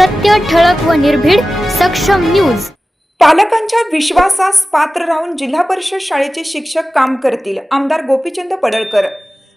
सत्य ठळक व निर्भीड सक्षम न्यूज. पालकांच्या विश्वासास पात्र राहून जिल्हा परिषद शाळेचे शिक्षक काम करतील आमदार गोपीचंद पडळकर.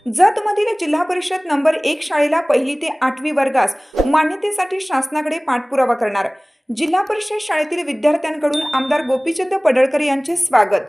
जतमधील जिल्हा परिषद नंबर एक शाळेला पहिली ते आठवी वर्गास मान्यतेसाठी शासनाकडे पाठपुरावा करणार. जिल्हा परिषद शाळेतील विद्यार्थ्यांकडून आमदार गोपीचंद पडळकर यांचे स्वागत.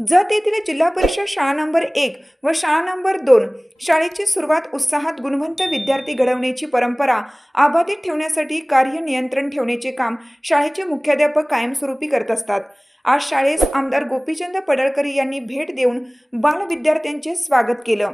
जत येथील जिल्हा परिषद शाळा नंबर एक व शाळा नंबर दोन शाळेची सुरुवात उत्साहात गुणवंत विद्यार्थी घडवण्याची परंपरा अबाधित ठेवण्यासाठी कार्य नियंत्रण ठेवण्याचे काम शाळेचे मुख्याध्यापक कायमस्वरूपी करत असतात. आज शाळेस आमदार गोपीचंद पडळकर यांनी भेट देऊन बाल विद्यार्थ्यांचे स्वागत केलं.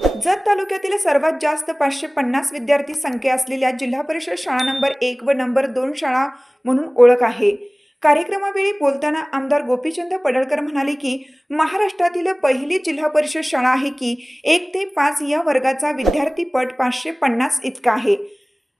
जत तालुक्यातील सर्वात जास्त पाचशे पन्नास विद्यार्थी संख्या असलेल्या जिल्हा परिषद शाळा नंबर एक व नंबर दोन शाळा म्हणून ओळख आहे. कार्यक्रमावेळी बोलताना आमदार गोपीचंद पडळकर म्हणाले की महाराष्ट्रातील पहिली जिल्हा परिषद शाळा आहे की एक ते पाच या वर्गाचा विद्यार्थी पट पाचशे पन्नास इतका आहे.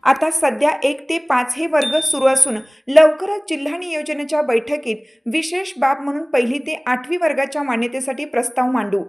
आता सध्या एक ते पाच हे वर्ग सुरू असून लवकरच जिल्हा नियोजनाच्या बैठकीत विशेष बाब म्हणून पहिली ते आठवी वर्गाच्या मान्यतेसाठी प्रस्ताव मांडू.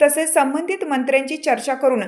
तसेच संबंधित मंत्र्यांची चर्चा करून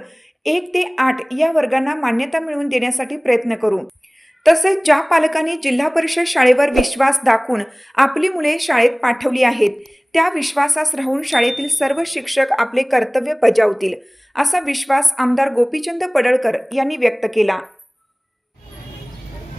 एक ते आठ या वर्गांना मान्यता मिळवून देण्यासाठी प्रयत्न करू. तसेच ज्या पालकांनी जिल्हा परिषद शाळेवर विश्वास दाखवून आपली मुले शाळेत पाठवली आहेत त्या विश्वासास राहून शाळेतील सर्व शिक्षक आपले कर्तव्य बजावतील असा विश्वास आमदार गोपीचंद पडळकर यांनी व्यक्त केला.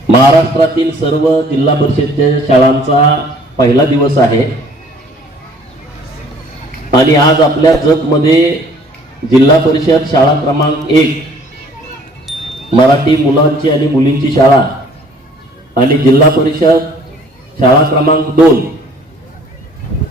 महाराष्ट्रातील सर्व जिल्हा परिषदच्या शाळांचा पहिला दिवस आहे. आणि आज आपल्या जगमध्ये जिल्हा परिषद शाळा क्रमांक एक मराठी मुलांची आणि मुलींची शाळा आणि जिल्हा परिषद शाळा क्रमांक दोन.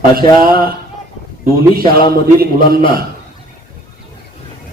अशा दोन्ही शाळांमधील मुलांना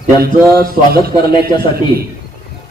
त्यांचं स्वागत करण्याच्यासाठी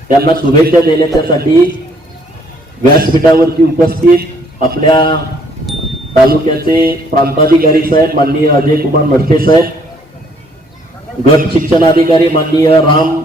त्यांना शुभेच्छा देण्याच्यासाठी व्यासपीठावरती उपस्थित आपल्या तालुक्याचे प्रांताधिकारी साहेब माननीय अजय कुमार नष्टे साहेब गट शिक्षणाधिकारी माननीय राम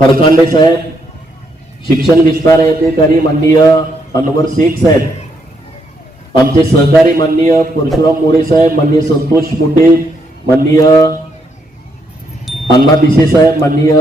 हरकांडे साहेब शिक्षण विस्तार अधिकारी माननीय अनवर शेख साहेब आमचे सहकारी माननीय परशुराम मोरे साहेब माननीय संतोष मोठे माननीय अण्णा दिसे साहेब माननीय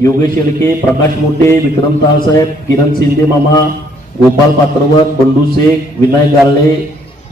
योगेश शेळके प्रकाश मोठे विक्रम ताळ साहेब किरण शिंदे मामा गोपाल पात्रवत बंडू शेख विनायक गार्ले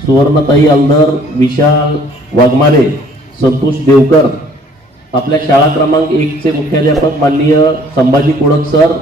सुवर्णताई अलदर विशाल वाघमारे संतोष देवकर आपल्या शाळा क्रमांक एकचे मुख्याध्यापक माननीय संभाजी कोडक सर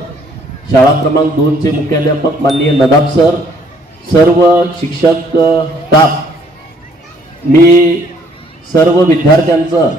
शाळा क्रमांक दोनचे मुख्याध्यापक माननीय नदाब सर सर्व शिक्षक ताप स्टाफ मी सर्व विद्यार्थ्यांचं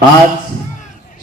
आज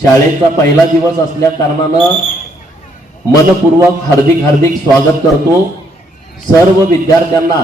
शाळेचा पहिला दिवस असल्या कारणानं मनपूर्वक हार्दिक हार्दिक स्वागत करतो. सर्व विद्यार्थ्यांना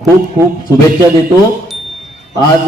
खूप खूप शुभेच्छा देतो. आज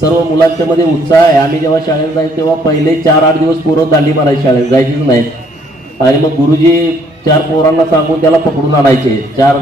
सर्व मुलांच्या मध्ये उत्साह आहे. आम्ही जेव्हा शाळेत जायचो तेव्हा पहिले चार आठ दिवस पोरं दांडी मारायची शाळेत. जायचीच नाही. आणि मग गुरुजी चार पोरांना सांगून त्याला पकडून आणायचे. चार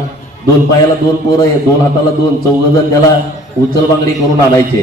दोन पायाला दोन पोरं आहेत दोन हाताला दोन चौघ जण त्याला उचलबांगडी करून आणायचे.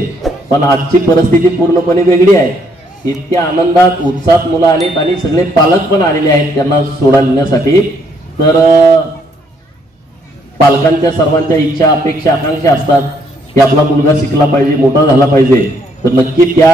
पण आजची परिस्थिती पूर्णपणे वेगळी आहे. इतक्या आनंदात उत्साहात मुलं आलेत आणि सगळे पालक पण आलेले आहेत त्यांना सोडण्यासाठी. तर पालकांच्या सर्वांच्या इच्छा अपेक्षा आकांक्षा असतात. की आपला मुलगा शिकला पाहिजे मोठा झाला पाहिजे तर नक्की त्या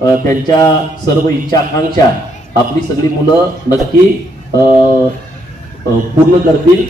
त्यांच्या सर्व इच्छा आकांक्षा आपली सगळी मुलं नक्की पूर्ण करतील.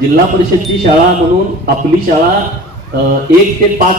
जिल्हा परिषदची शाळा म्हणून आपली शाळा एक ते पाच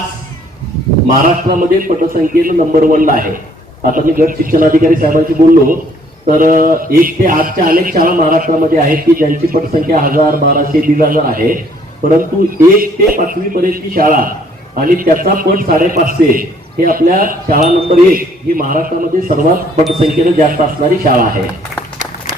महाराष्ट्रामध्ये पटसंख्येनं नंबर वनला आहे. आता मी गट शिक्षणाधिकारी साहेबांशी बोललो तर एक ते आठच्या अनेक शाळा महाराष्ट्रामध्ये आहेत की ज्यांची पटसंख्या हजार बाराशे दीड हजार आहे. परंतु एक ते पाचवी पर्यंतची शाळा आणि त्याचा पट साडेपाचशे हे आपल्या शाळा नंबर एक ही महाराष्ट्रामध्ये सर्वात पटसंख्येनं जास्त असणारी शाळा आहे.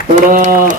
तर आज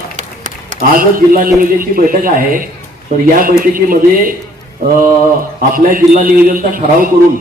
आजच जिल्हा नियोजनची बैठक आहे. तर या बैठकीमध्ये आपल्या जिल्हा नियोजनचा ठराव करून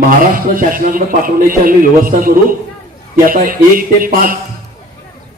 महाराष्ट्र शासनाकडे पाठवण्याची आम्ही व्यवस्था करू. की आता एक ते पाच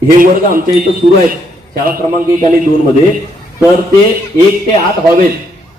हे वर्ग आमच्या इथं सुरू आहेत. शाळा क्रमांक एक आणि दोन मध्ये. तर ते एक ते आठ व्हावेत.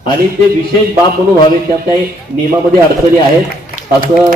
आणि ते विशेष बाब म्हणून व्हावेत त्यात काही नियमामध्ये अडचणी आहेत. असं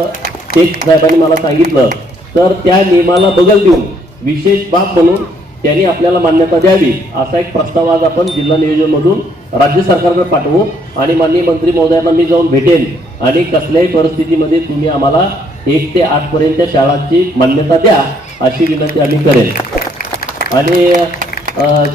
शेख साहेबांनी मला सांगितलं. तर त्या नियमाला बगल देऊन विशेष बाब म्हणून त्यांनी आपल्याला मान्यता द्यावी असा एक प्रस्ताव आज आपण जिल्हा नियोजनमधून राज्य सरकारकडे पाठवू. आणि माननीय मंत्री महोदयांना मी जाऊन भेटेन. आणि कसल्याही परिस्थितीमध्ये तुम्ही आम्हाला एक ते आठपर्यंत शाळांची मान्यता द्या अशी विनंती आम्ही करेन. आणि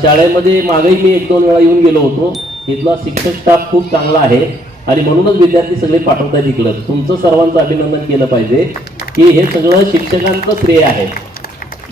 शाळेमध्ये मागेही मी एक दोन वेळा येऊन गेलो होतो. इथला शिक्षक स्टाफ खूप चांगला आहे. आणि म्हणूनच विद्यार्थी सगळे पाठवतात इकडं. तुमचं सर्वांचं अभिनंदन केलं पाहिजे की हे सगळं शिक्षकांचं श्रेय आहे.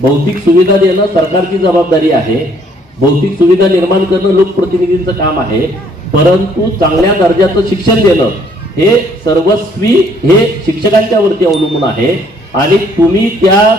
भौतिक सुविधा देणं सरकारची जबाबदारी आहे. भौतिक सुविधा निर्माण करणं लोकप्रतिनिधींचं काम आहे. परंतु चांगल्या दर्जाचं शिक्षण देणं हे सर्वस्वी हे शिक्षकांच्या वरती अवलंबून आहे. आणि तुम्ही त्या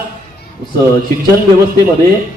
स- शिक्षण व्यवस्थेमध्ये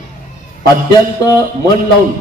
अत्यंत मन लावून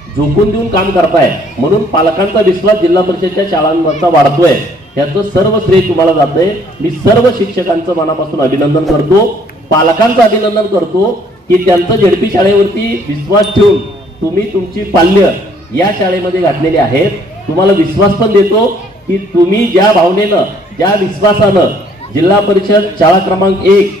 झोकून देऊन काम करताय. म्हणून पालकांचा विश्वास जिल्हा परिषदच्या शाळांवरचा वाढतोय. याचं सर्व श्रेय तुम्हाला जाते मी सर्व शिक्षकांचं मनापासून अभिनंदन करतो. पालकांचं अभिनंदन करतो की त्यांचं झेडपी शाळेवरती विश्वास ठेवून तुम्ही तुमची पाल्य या शाळेमध्ये घातलेली आहेत. तुम्हाला विश्वास पण देतो की तुम्ही ज्या भावनेनं ज्या विश्वासानं जिल्हा परिषद शाळा क्रमांक एक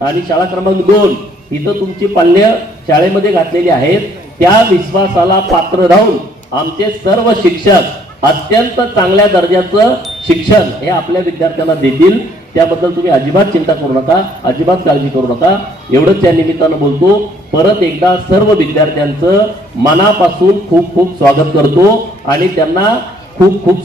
आणि शाळा क्रमांक दोन इथं तुमची पाल्य शाळेमध्ये घातलेली आहेत. त्या विश्वासाला पात्र राहून आमचे सर्व शिक्षक अत्यंत चांगल्या दर्जाचं शिक्षण हे आपल्या विद्यार्थ्यांना देतील. त्याबद्दल तुम्ही अजिबात चिंता करू नका अजिबात काळजी करू नका. एवढंच या निमित्तानं बोलतो. परत एकदा सर्व विद्यार्थ्यांचं मनापासून खूप खूप स्वागत करतो आणि त्यांना खूप खूप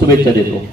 शुभेच्छा देतो.